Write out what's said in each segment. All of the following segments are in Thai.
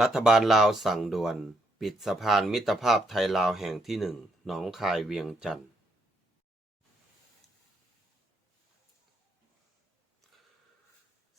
รัฐบาลลาวสั่งด่วน ปิดสะพานมิตรภาพไทยลาวแห่งที่หนึ่งหนองคายเวียงจันทร์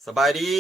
สบายดี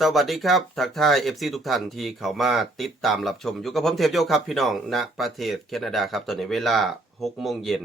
สวัสดีครับ ทักทาย FC ทุกท่านที่เข้ามาติดตามรับชม อยู่กับผมเทพโยครับพี่น้องณประเทศแคนาดาครับตอนนี้เวลา6โมงเย็น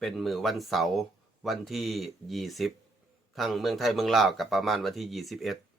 เป็นมือวันเสาร์วันที่ 20 ทั้งเมืองไทยเมืองลาวกับประมาณวันที่ 21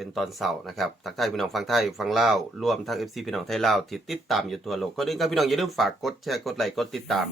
เป็นตอนเสาร์นะครับทักทายพี่น้องฟังไทยฟังเล่าวรวมทั้ง FC พี่น้องไทยเล่าวที่ติดตามอยู่ทั่วโลกก็ดึงครับพี่น้องอย่าลืมฝากกดแชร์กดไลค์กดติดตาม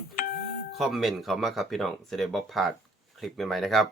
คอมเมนต์เขามาครับพี่น้องจะได้บอกพลาดคลิปใหม่ๆนะครับ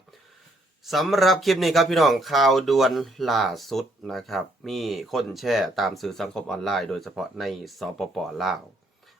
สำหรับคลิปนี้ครับพี่น้องข่าวด่วนล่าสุดนะครับ มีคนแชร์ตามสื่อสังคมออนไลน์โดยเฉพาะในสปปลาว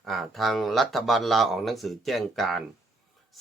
อ่าทางรัฐบาลลาวออกหนังสือแจ้งการ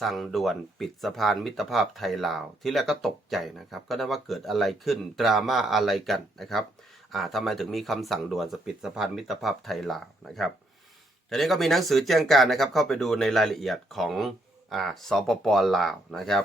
สั่งด่วนปิดสะพานมิตรภาพไทยลาว ที่แรกก็ตกใจนะครับ ก็ได้ว่าเกิดอะไรขึ้นดราม่าอะไรกันนะครับอ่าทำไมถึงมีคำสั่งด่วนจะปิดสะพานมิตรภาพไทยลาวนะครับทีนี้ก็มีหนังสือแจ้งการนะครับ เข้าไปดูในรายละเอียดของอ่าสปปลาวนะครับ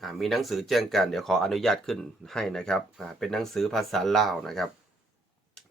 อ่ามีหนังสือแจ้งการเดี๋ยวขออนุญาตขึ้นให้นะครับอ่าเป็นหนังสือภาษาลาวนะครับ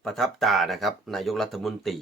ประทับตานะครับนายกรัฐมนตรี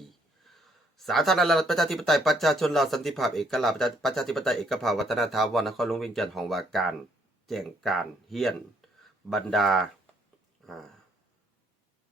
สาธารณรัฐประชาธิปไตยประชาชนลาวสันติภาพเอกราชประชาประชาธิปไตยเอกภาพวัฒนธรรมวันนครหลวงเวียงจันทร์ของวาการ แจ้งการเฮียน บรรดา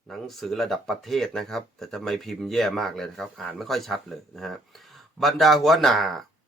หนังสือระดับประเทศนะครับ แต่จะไมพิมพ์แย่มากเลยนะครับ อ่านไม่ค่อยชัดเลยนะฮะบรรดาหัวหน้า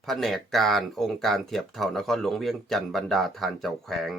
แผนกการองค์การเทียบเท่านครหลวงเวียงจันทร์บรรดาทานเจ้าแขวง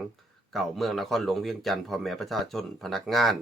เก่าเมืองนครหลวงเวียงจันทร์พ่อแม่ประชาชนพนักงาน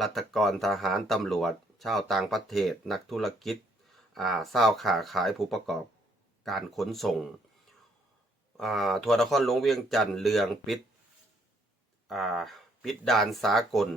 รัฐกรทหารตำรวจชาวต่างประเทศ นักธุรกิจ เศร้าวขาขายผู้ประกอบการขนส่งอ่าทัวร์นครหลวงเวียงจันทร์เรืองปิดอ่าปิดด่านสากล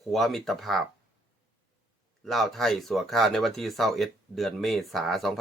ขัวมิตรภาพลาไทยสัวข้าในวันที่21เอ็ดเดือนเมษายน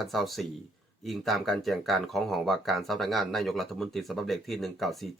2024อิงตามการแจ้งการของหอว่าการสำนักงานนายกรัฐมนตรีฉบับเลขที่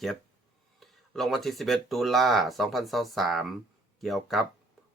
1947 ลงวันที่ 11 ตุลา2023 เกี่ยวกับ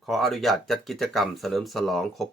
ขออนุญาตจัดกิจกรรมเฉลิมฉลองครบ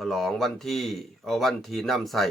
ฉลองวันที่เอาวันที่นำใส่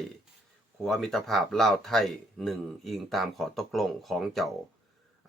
ขัวมิตรภาพลาวไทยหนึ่งอิงตามขอตกลงของเจ้า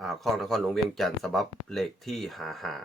อ่าของนครหลวงเวียงจันทร์ฉบับเลขที่หาหา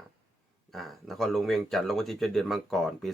อ่านครหลวงเวียงจันทร์ลงวันที่เจ็ดเดือนมังกรปี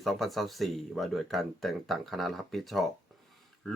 2024ว่าโดยการแต่งตั้งคณะรับผิดชอบ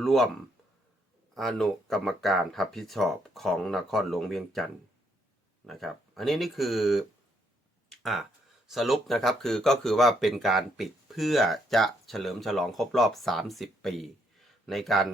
ร่วมอนุกรรมการรับผิดชอบของนครหลวงเวียงจันทร์นะครับ อันนี้นี่คืออ่า สรุปนะครับคือก็คือว่าเป็นการปิดเพื่อจะเฉลิมฉลองครบรอบ 30 ปี ในการ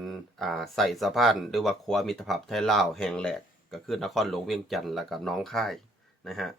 าใส่สะพานหรือว่าครัวมิตรภาพไทยลาวแห่งแรกก็คือนครหลวงเวียงจันทร์แล้วก็น้องค่ายนะฮะ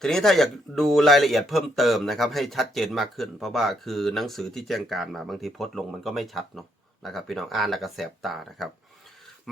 ทีนี้ถ้าอยากดูรายละเอียดเพิ่มเติมนะครับ ให้ชัดเจนมากขึ้น เพราะว่าคือหนังสือที่แจ้งการมาบางทีพสต์ลงมันก็ไม่ชัดเนาะนะครับพี่น้องอ่านแล้วก็แสบตานะครับ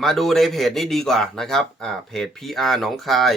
มาดูในเพจนี้ดีกว่านะครับอ่าเพจ PR หนองคาย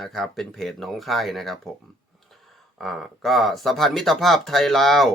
นะครับเป็นเพจหนองคายนะครับผม อ่าก็สะพานมิตรภาพไทยลาว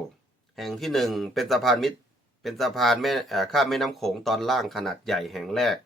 แห่งที่หนึ่งเป็นสะพานมิตรเป็นสะพานแม่ข้ามแม่น้ำโขงตอนล่างขนาดใหญ่แห่งแรก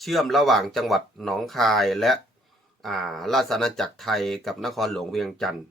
เชื่อมระหว่างจังหวัดหนองคายและอ่าราชอาณาจักรไทยกับนครหลวงเวียงจันทร์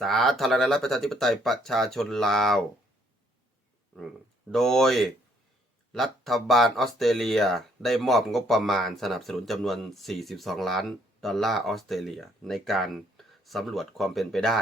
สาธารณรัฐประชาธิปไตยประชาชนลาว โดยรัฐบาลออสเตรเลียได้มอบงบประมาณสนับสนุนจำนวน 42 ล้านดอลลาร์ออสเตรเลียในการ สำรวจความเป็นไปได้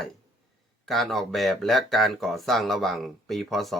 การออกแบบและการก่อสร้างระหว่างปีพศ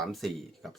2534 กับ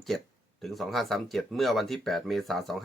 2537 ถึง 2537 เมื่อวันที่ 8 เมษายน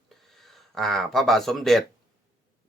2537 อ่า พระบาทสมเด็จ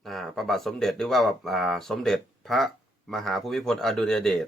อ่า พระบาทสมเด็จหรือว่าแบบอ่า สมเด็จพระมหาภูมิพลอดุลยเดช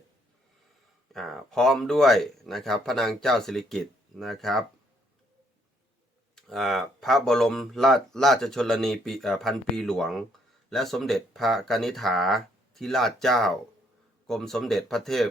อ่า พร้อมด้วยนะครับพระนางเจ้าสิริกิติ์นะครับอ่าพระบรมราชราชชนนีปีพันปีหลวง และสมเด็จพระกนิษฐาธิราชเจ้า กรมสมเด็จพระเทพ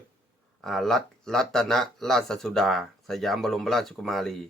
อ่ารัตรัตนราชสุดา สยามบรมราชกุมารี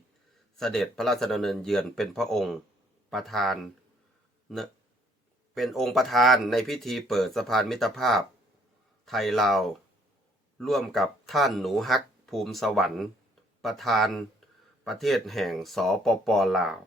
เสด็จพระราชดำเนินเยือนเป็นพระองค์ประธานเนเป็นองค์ประธานในพิธีเปิดสะพานมิตรภาพ ไทยลาว ร่วมกับท่านหนูฮักภูมิสวรรค์ ประธานประเทศแห่งสปปลาว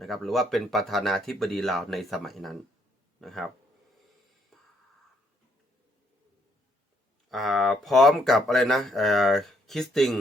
นะครับหรือว่าเป็นประธานาธิบดีลาวในสมัยนั้น นะครับพร้อมกับอะไรนะคิสติง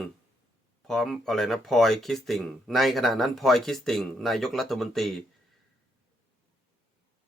พร้อมอะไรนะพอยคิสติงในขณะนั้นพอยคิสติงนายกรัฐมนตรี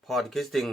พอลคริสติง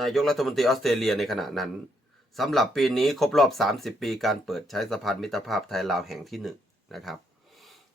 นายกรัฐมนตรีออสเตรเลียในขณะนั้นสำหรับปีนี้ครบรอบ 30 ปีการเปิดใช้สะพานมิตรภาพไทยลาวแห่งที่หนึ่งนะครับ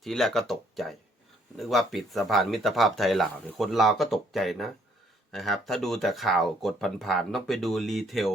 ทีแรกก็ตกใจ นึกว่าปิดสะพานมิตรภาพไทยลาวเนี่ยคนลาวก็ตกใจนะ นะครับ ถ้าดูแต่ข่าวกดผ่านๆต้องไปดูรีเทล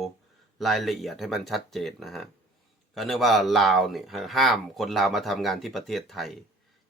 รายละเอียดให้มันชัดเจนนะฮะก็เนื่องว่าลาวเนี่ยห้ามคนลาวมาทำงานที่ประเทศไทย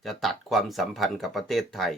จะตัดความสัมพันธ์กับประเทศไทย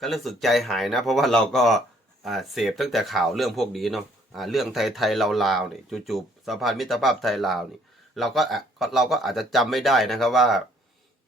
ก็รู้สึกใจหายนะ เพราะว่าเราก็เสพตั้งแต่ข่าวเรื่องพวกนี้เนาะอ่าเรื่องไทยไทยลาวลาวเนี่ยจู่ๆสะพานมิตรภาพไทยลาวนี่เราก็อะก็เราก็อาจจะจำไม่ได้นะครับว่า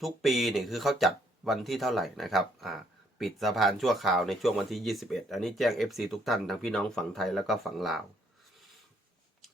ทุกปีเนี่ยคือเขาจัดวันที่เท่าไหร่นะครับอ่า ปิดสะพานชั่วคราวในช่วงวันที่ 21 อันนี้แจ้ง FC ทุกท่านทั้งพี่น้องฝั่งไทยแล้วก็ฝั่งลาว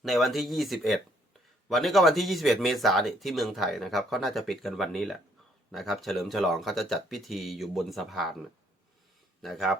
ในวันที่ 21 วันนี้ก็วันที่ 21 เมษายนที่เมืองไทยนะครับเขาน่าจะปิดกันวันนี้แหละนะครับ เฉลิมฉลองเขาจะจัดพิธีอยู่บนสะพานนะครับ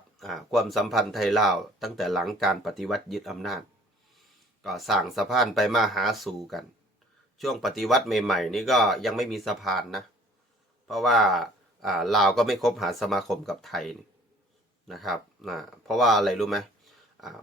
ความสัมพันธ์ไทยลาวตั้งแต่หลังการปฏิวัติยึดอำนาจ ก็สร้างสะพานไปมาหาสู่กัน ช่วงปฏิวัติใหม่ๆ นี่ก็ยังไม่มีสะพานนะ เพราะว่า ลาวก็ไม่คบหาสมาคมกับไทยนะครับอ่าเพราะว่าอะไรรู้ไหม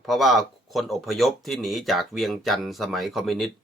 เพราะว่าคนอพยพที่หนีจากเวียงจันทร์สมัยคอมมิวนิสต์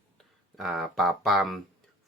อ่าปราบปราม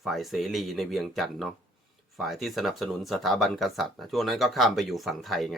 ฝ่ายเสรีในเวียงจันทร์เนาะฝ่ายที่สนับสนุนสถาบันกษัตริย์นะช่วงนั้นก็ข้ามไปอยู่ฝั่งไทยไง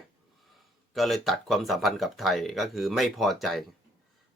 ก็เลยตัดความสัมพันธ์กับไทยก็คือไม่พอใจ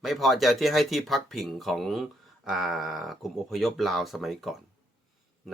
ไม่พอใจที่ให้ที่พักผิงของอกลุ่มอพยพลาวสมัยก่อน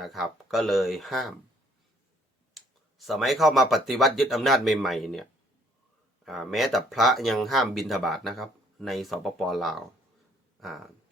นะครับ ก็เลยห้าม สมัยเข้ามาปฏิวัติยึดอำนาจใหม่ๆเนี่ยแม้แต่พระยังห้ามบิณฑบาตนะครับ ในสปปลาว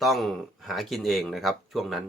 ต้องหากินเองนะครับ ช่วงนั้น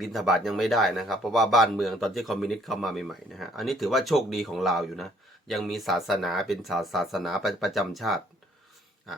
บิณฑบาตยังไม่ได้นะครับ เพราะว่าบ้านเมืองตอนที่คอมมิวนิสต์เข้ามาใหม่ๆนะฮะอันนี้ถือว่าโชคดีของลาวอยู่นะยังมีศาสนาเป็นศาศาสนาประประจำชาติ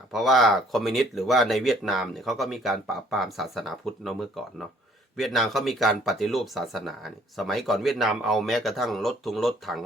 เพราะว่าคอมมิวนิสต์หรือว่าในเวียดนามเนี่ยเขาก็มีการปราบปรามศาสนาพุทธเนาะเมื่อก่อนเนาะ เวียดนามเขามีการปฏิรูปศาสนาเนี่ยสมัยก่อนเวียดนามเอาแม้กระทั่งรถทุงรถถัง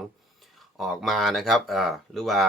ออกมานะครับหรือว่า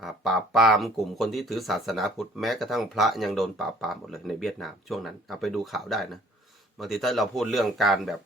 อ่าปราบปรามกลุ่มคนที่ถือศาสนาพุทธแม้กระทั่งพระยังโดนปราบปรามหมดเลยในเวียดนามช่วงนั้นเอาไปดูข่าวได้นะบางทีถ้าเราพูดเรื่องการแบบ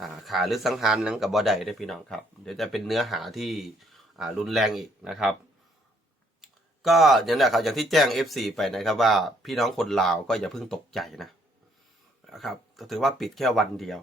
อ่าขาหรือสังหารนั้นกับบอดได้พี่น้องครับ เดี๋ยวจะเป็นเนื้อหาที่รุนแรงอีกนะครับ ก็อย่างนั้แหละครับอย่างที่แจ้ง FC ไปนะครับว่าพี่น้องคนลาวก็อย่าเพิ่งตกใจนะ นะครับก็ถือว่าปิดแค่วันเดียว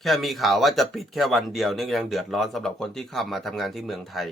แค่มีข่าวว่าจะปิดแค่วันเดียวนี่ยังเดือดร้อนสำหรับคนที่เข้ามาทำงานที่เมืองไทย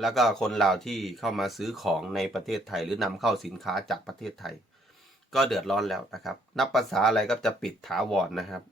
แล้วก็คนลาวที่เข้ามาซื้อของในประเทศไทย หรือนำเข้าสินค้าจากประเทศไทย ก็เดือดร้อนแล้วนะครับ นับภาษาอะไรก็จะปิดถาวรนะครับ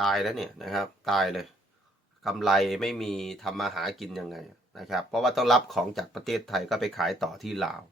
ตายแล้วเนี่ยนะครับ ตายเลยกำไรไม่มีทำมาหากินยังไงนะครับ เพราะว่าต้องรับของจากประเทศไทยก็ไปขายต่อที่ลาว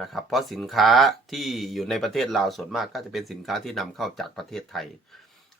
นะครับเพราะสินค้าที่อยู่ในประเทศลาวส่วนมากก็จะเป็นสินค้าที่นำเข้าจากประเทศไทย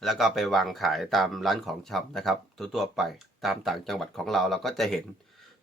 แล้วก็ไปวางขายตามร้านของชำนะครับ ทั่วๆไปตามต่างจังหวัดของเราเราก็จะเห็น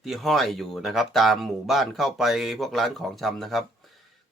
ที่ห้อยอยู่นะครับ ตามหมู่บ้านเข้าไปพวกร้านของชำนะครับ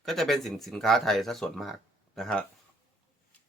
ก็จะเป็นสินสินค้าไทยซะส่วนมากนะฮะ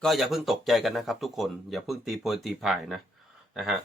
ก็อย่าเพิ่งตกใจกันนะครับ ทุกคนอย่าเพิ่งตีโพยตีพายนะนะฮะ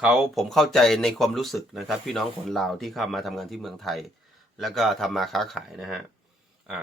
เขาผมเข้าใจในความรู้สึกนะครับ พี่น้องคนลาวที่เข้ามาทำงานที่เมืองไทย แล้วก็ทำมาค้าขายนะฮะ อ่า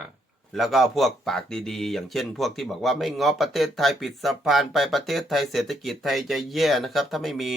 แล้วก็พวกปากดีๆ อย่างเช่น พวกที่บอกว่าไม่ง้อประเทศไทยปิดสะพานไปประเทศไทยเศรษฐกิจไทยจะแย่นะครับ ถ้าไม่มี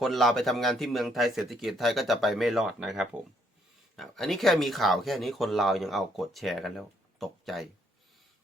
คนลาวไปทำงานที่เมืองไทยเศรษฐกิจไทยก็จะไปไม่รอดนะครับผมอันนี้แค่มีข่าวแค่นี้คนลาวยังเอากดแชร์กันแล้ว ตกใจ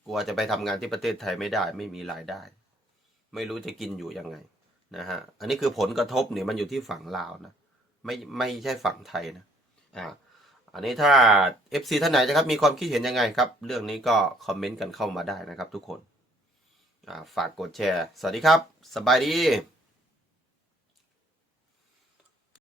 กลัวจะไปทำงานที่ประเทศไทยไม่ได้ ไม่มีรายได้ ไม่รู้จะกินอยู่ยังไงนะฮะอันนี้คือผลกระทบเนี่ยมันอยู่ที่ฝั่งลาวนะไม่ไม่ใช่ฝั่งไทยนะอ่า อันนี้ถ้า FC ท่านไหนนะครับมีความคิดเห็นยังไงครับ เรื่องนี้ก็คอมเมนต์กันเข้ามาได้นะครับทุกคนฝากกดแชร์ สวัสดีครับ สบายดี